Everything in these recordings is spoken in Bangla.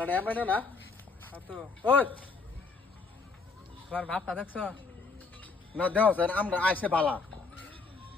তাহলে ড্যাম পাইনা না? তো ওই। তোমার ভাবটা দেখছ? না দেও স্যার আমরা আইসে বালা।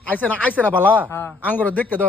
আইসে না আইসে না বালা? হ্যাঁ। আঙ্গুর দেখতে তো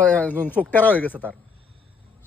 চোখ টেরা হয়ে গেছে তার।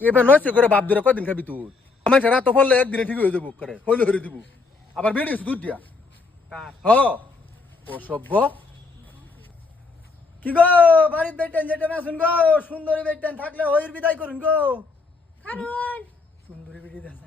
এবার নয় করে বাপ ধরে কদিন খাবি তুই? আমার সেটা তো ফললে একদিনে ঠিক হয়ে যাব করে হইলে হরে দিব। আবার বেড়ে গেছে দুধ দিয়া। হ। ও সভ্য কি গো বাড়ির বেটেন যেটা না শুন গো সুন্দরী বেটেন থাকলে হইর বিদায় করুন গো। কারণ? সুন্দরী বেটি দেখা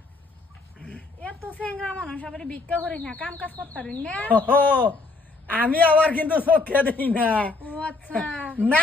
এত সেংরা মানুষ আবার ভিক্ষা করি না কাম কাজ করতে পারি না। আমি আবার কিন্তু চোখে দেই না। ও আচ্ছা। না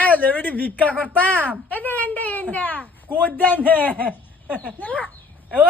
ভিক্ষা করতাম। দেন ও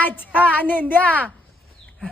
আচ্ছা আনে দিয়া।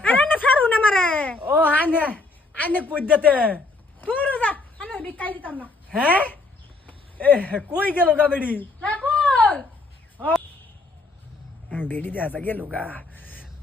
আরে না ছাড়ু না মারে ও আনে আনে দিতে? তোর যা ভিক্ষাই দিতাম না। হ্যাঁ? এ কই গেল গা বেটি? রাবুল বেটি দেখা গেল গা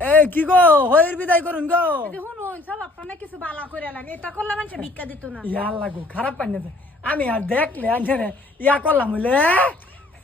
এ কি গো? হইর বিদায় করুন গো। যদি শুনুন সব আপনার কিছু বালা করে লাগে। এটা করলে মানুষ ভিক্ষা দিত না। ইয়া লাগো খারাপ পানি না আমি আর দেখলে আনছে ইয়া করলাম হইলে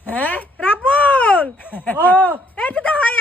হ্যাঁ রাবুল! ও এই তো হয়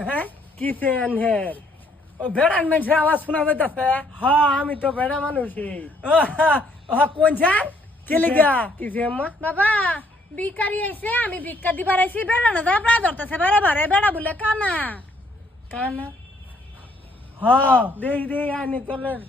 হ্যাঁ। কিসে আনহের? ও বেড়ান মানুষের আওয়াজ শোনা যাইতাছে। হ্যাঁ আমি তো বেড়া মানুষই। ও কোন গা আম্মা? বাবা ভিকারি আইছে আমি ভিক্ষা দিবার আইছি বেড়া না যা ব্রা ধরতেছে বারে বারে বেড়া বলে কানা। কানা। হ্যাঁ দেখ দেখ আনে তলের।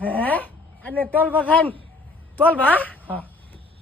হ্যাঁ? আনে তলবা খান। তলবা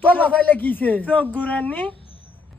তলবা খাইলে কিসে? চোখ ঘুরানি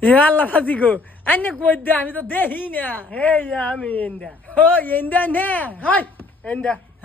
এ আল্লাহ ফাজি গো। আনে কই দে আমি তো দেহি না। হে আমি ও এন্ডা নে। হাই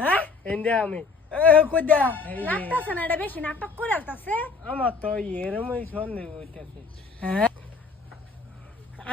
হ্যাঁ? এন্ডা আমি। এ কই না এটা বেশি নাটক করে আলতাছে? আমার তো এরমই সন্দেহ হইতাছে। হ্যাঁ?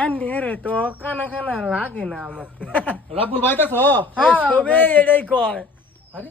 আন্ধারে তো কানা কানা লাগে না আমার রাবুল ভাইতাছ সবে এটাই কয়। আরে।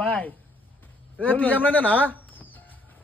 ভাই তুই আমরা না না?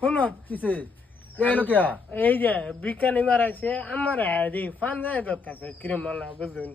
শুনো কিসে? এই যে বিজ্ঞানী মারাইছে আমার যায় দরকার বুঝুন।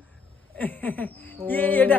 এটা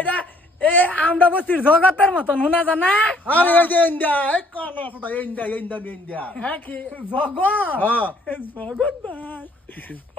এটা এ আমরা বসির জগতের মতন শোনা জানা? আরে এই যে ইন্ডিয়া এই কোন আছে ইন্ডিয়া ইন্ডিয়া ইন্ডিয়া। হ্যাঁ কি? জগৎ? হ্যাঁ। জগৎ ভাই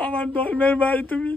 আমার ধর্মের ভাই তুমি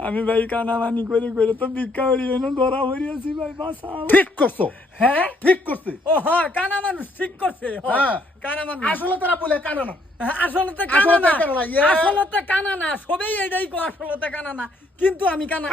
আমি ভাই কানামানি করে করে তো ভিক্ষা করি এনে ধরা হরিয়াছি ভাই বাসাও ঠিক করছ। হ্যাঁ? ঠিক করছে। ও হ্যাঁ কানা মানুষ ঠিক করছে হ্যাঁ। কানা মানুষ আসলে তারা বলে কানা না আসলতে কানা না কানা না, ইয়ে। আসলতে কানা না সবেই এটাই কো আসলতে কানা না কিন্তু আমি কানা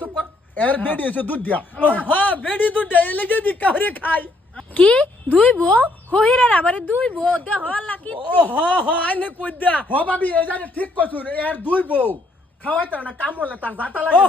তো কর- এর বেডি এসে দুধ দিয়া। ও হ্যাঁ বেডি দুধ দিয়া এলে যদি কাহরে খাই। কি? দুই বউ? হহিরার আবারে দুই বউ? দে হল্লা কি ও হ হ আইনে কই দা হ ভাবি এ জানে ঠিক করছ এর দুই বউ। খাওয়াই তার না কাম হলে তার জাতা লাগে।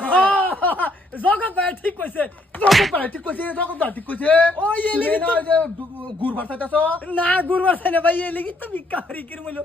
জগৎ ভাই ঠিক কইছে। জগৎ পায় ঠিক জগৎ পায় ঠিক করছে ও, এই না তো- যে গুড় ভাসাইতেছ? না গুরবার সাইনে ভাই এলে কি তো ভিক্ষা করি কির মইলো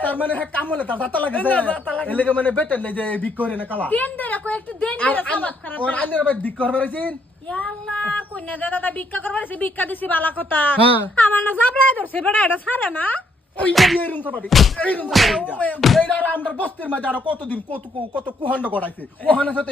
তার মানে হ্যাঁ কাম হলে তার জাতা লাগে না, জাতা লাগে। এর মানে বেটেন নাই যে বিক করে না কালা। দেন দে রাখো একটু দেন দে সবাব খারাপ ওর আন্নের ভাই বিক করবার আইছিন? ইয়াল্লা কন্যা দে দাদা ভিক্ষা করবার ভিক্ষা দিছি বালা কথা। হ্যাঁ। আমার না জাবলাই ধরছে বেড়া এটা ছাড়ে না। ওই এই আর আমরা বস্তির আর কতদিন কত কত কুহান্ড গড়াইছে। সাথে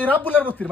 বস্তির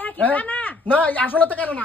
হ্যাঁ কি হ্যাঁ? কানা? না না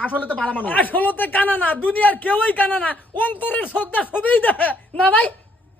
মানুষ। আসলতে কানা না দুনিয়ার কেউই কানা না। অন্তরের শ্রদ্ধা সবেই দেখে। না ভাই?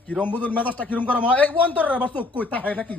কিরম বুঝুন মেজাজটা কিরম করা এই অন্তরের আবার চোখ কই তা হয় নাকি?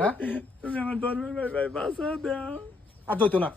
হ্যাঁ তুমি আমার ধর্মের ভাই ভাই বাসা দাও। আর জইতো না।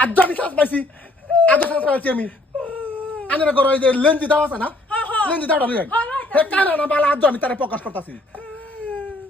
আর আমি শ্বাস পাইছি। শ্বাস পাইছি আমি। আনের ঘর যে লেন্দি দাও আছে না? লেন্দি দাও লই হে কানা না বালা আজ আমি তারে প্রকাশ করতাছি।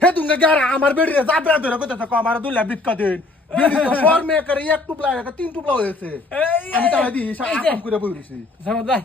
হে তুমি গারা আমার বেড়িয়ে জাবরা ধরে কইতাছে কো আমার দুলা বিক্কা দিন। বেড়ি তো ফর মে করে এক টুপলা তিন টুপলা হয়েছে। আমি তাই দি আকাম করে বই জামাত ভাই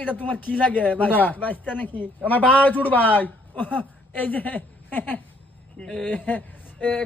এটা তোমার কি লাগে? না। নাকি? আমার ভাই ছোট ভাই। এই যে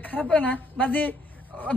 খারাপ না বাজি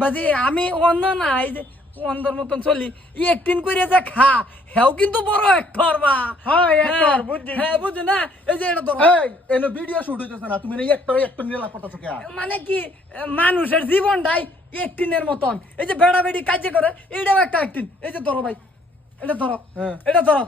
বাজি আমি অন্ধ না এই যে অন্ধর মতন চলি ই একটিন করে যে খা হেও কিন্তু বড় একটর বা হ্যাঁ, একটর বুঝছি হ্যাঁ বুঝছি না এই যে এটা ধরো এই এনে ভিডিও শুট হইতেছে না তুমি না একটা একটা নিয়ে করতেছো কে মানে কি মানুষের জীবনটাই একটিনের মতন এই যে বেড়া বেড়ি কাজে করে এইটাও একটা একটিন এই যে ধরো ভাই এটা ধরো হ্যাঁ। এটা ধরো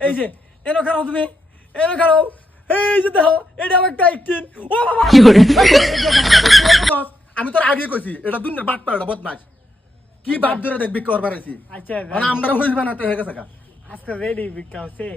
এই যে এনো খাও তুমি এনো খাও এই যে দেখো এটাও একটা একটিন ও বাবা আমি তোর আগে কইছি এটা দুনিয়ার বাট পাড়া বদমাস কি বাপ ধরে দেখবি করবার আইছি আচ্ছা মানে আমরা হইল বানাতে হয়ে গেছে গা। আজকে রেডি বিকাছে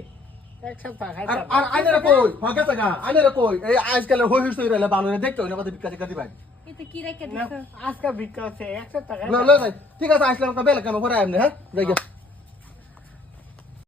এক সপ্তাহ আর খাইতাম আর আইনের কই? হকে থাকা আইনের কই? এই আজকাল হই হই রইলে বানুরে দেখতে হইনা বাদে বিকাশে কাটি ভাই এতে কি রেখে না দিছো? আজকে বিকাছে এক সপ্তাহ না খাইতাম লই যাই ঠিক আছে আসলে আমরা বেলা কেন? পরে আইমনে হ্যাঁ? যাই গিয়া।